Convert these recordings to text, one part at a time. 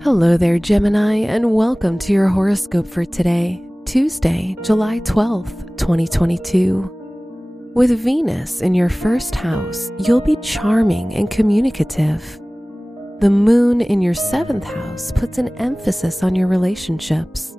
Hello there, Gemini, and welcome to your horoscope for today, Tuesday, July 12th, 2022. With Venus in your first house, you'll be charming and communicative. The moon in your seventh house puts an emphasis on your relationships.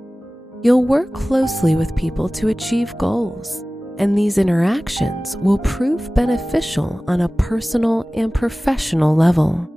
You'll work closely with people to achieve goals, and these interactions will prove beneficial on a personal and professional level.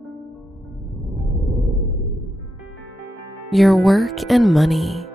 Your work and money.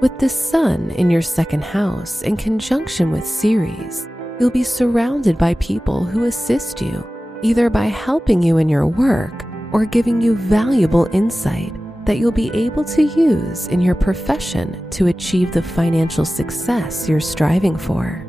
With the sun in your second house in conjunction with Ceres, you'll be surrounded by people who assist you, either by helping you in your work or giving you valuable insight that you'll be able to use in your profession to achieve the financial success you're striving for.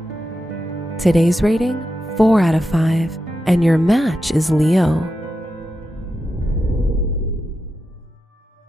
Today's rating 4 out of 5, and your match is Leo.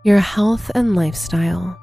Your health and lifestyle.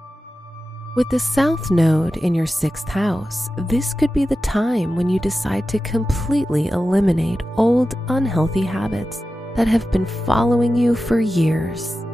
With the South Node in your sixth house, this could be the time when you decide to completely eliminate old, unhealthy habits that have been following you for years.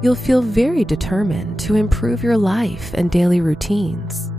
You'll feel very determined to improve your life and daily routines.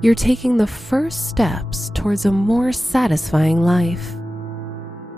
You're taking the first steps towards a more satisfying life.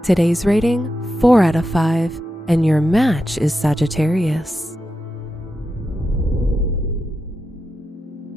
Today's rating 4 out of 5, and your match is Sagittarius.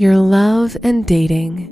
Your love and dating.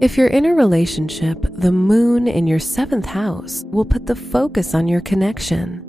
If you're in a relationship, the moon in your seventh house will put the focus on your connection.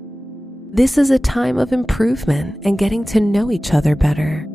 This is a time of improvement and getting to know each other better.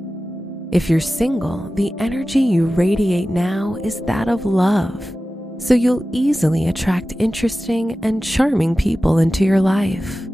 If you're single, the energy you radiate now is that of love, so you'll easily attract interesting and charming people into your life.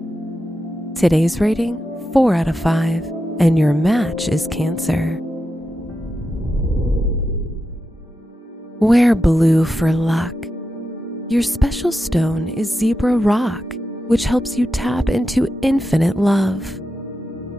Today's rating 4 out of 5, and your match is Cancer. Wear blue for luck. Your special stone is zebra rock, which helps you tap into infinite love.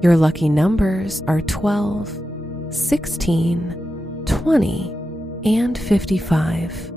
Your lucky numbers are 12, 16, 20, and 55.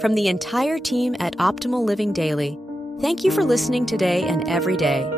From the entire team at Optimal Living Daily, thank you for listening today and every day